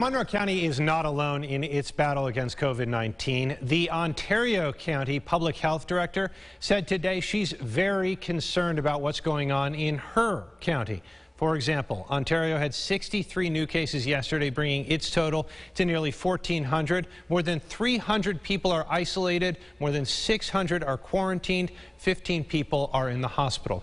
Monroe County is not alone in its battle against COVID-19. The Ontario County Public Health Director said today she's very concerned about what's going on in her county. For example, Ontario had 63 new cases yesterday, bringing its total to nearly 1,400. More than 300 people are isolated. More than 600 are quarantined. 15 people are in the hospital.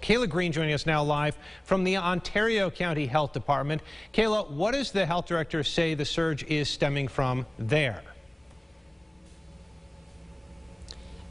Kayla Green joining us now live from the Ontario County Health Department. Kayla, what does the health director say the surge is stemming from there?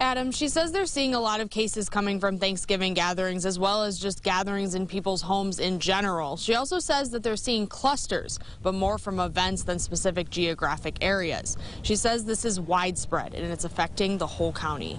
Adam, she says they're seeing a lot of cases coming from Thanksgiving gatherings as well as just gatherings in people's homes in general. She also says that they're seeing clusters, but more from events than specific geographic areas. She says this is widespread and it's affecting the whole county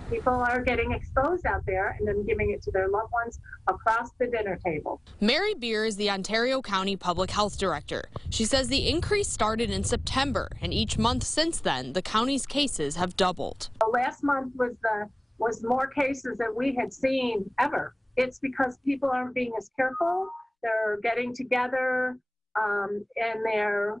people are getting exposed out there and then giving it to their loved ones across the dinner table. Mary Beer is the Ontario County Public Health Director. She says the increase started in September, and each month since then, the county's cases have doubled. The Last month was the was more cases than we had seen ever. It's because people aren't being as careful. They're getting together um, and they're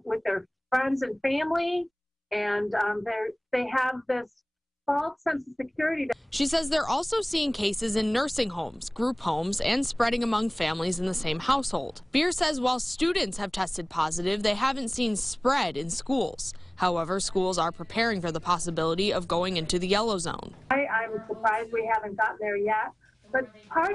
with their friends and family, and um, they they have this false sense of security. She says they're also seeing cases in nursing homes, group homes, and spreading among families in the same household. Beer says while students have tested positive, they haven't seen spread in schools. However, schools are preparing for the possibility of going into the yellow zone. I, I'm surprised we haven't gotten there yet. But part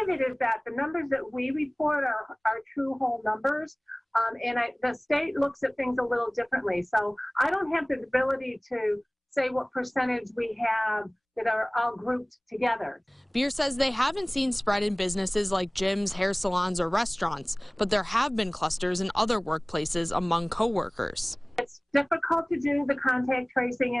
of it is that the numbers that we report are, are true whole numbers. Um, and I, the state looks at things a little differently. So I don't have the ability to say what percentage we have that are all grouped together. Beer says they haven't seen spread in businesses like gyms, hair salons, or restaurants, but there have been clusters in other workplaces among coworkers. It's difficult to do the contact tracing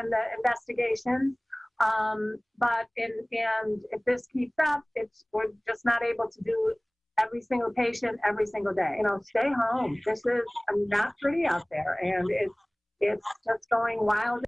and the investigations, um, but in, and if this keeps up, it's we're just not able to do every single patient every single day. You know, stay home. This is not pretty out there, and it's it's just going wild.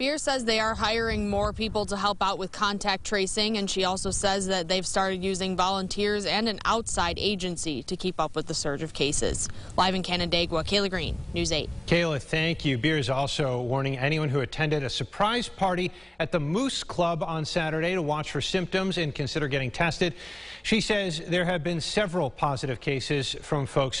Beer says they are hiring more people to help out with contact tracing, and she also says that they've started using volunteers and an outside agency to keep up with the surge of cases. Live in Canandaigua, Kayla Green, News 8. Kayla, thank you. Beer is also warning anyone who attended a surprise party at the Moose Club on Saturday to watch for symptoms and consider getting tested. She says there have been several positive cases from folks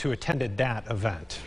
who attended that event.